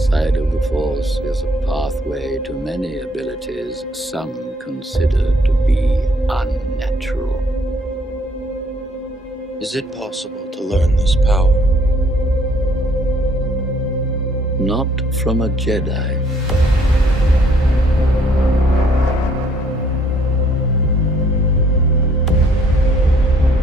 side of the Force is a pathway to many abilities some consider to be unnatural. Is it possible to learn this power? Not from a Jedi.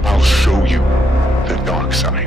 I'll show you the dark side.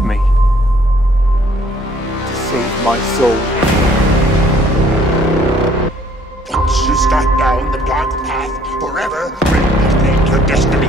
You me? To save my soul? Once you start down the dark path, forever remain your destiny.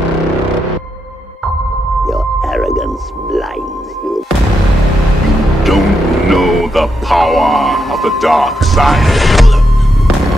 Your arrogance blinds you. You don't know the power of the dark side.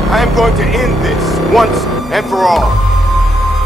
I am going to end this once and for all.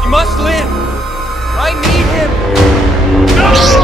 He must live! I need him!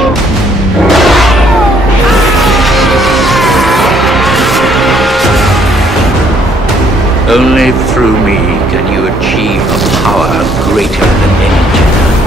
Only through me can you achieve a power greater than any Jedi.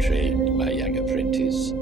trained my young apprentice.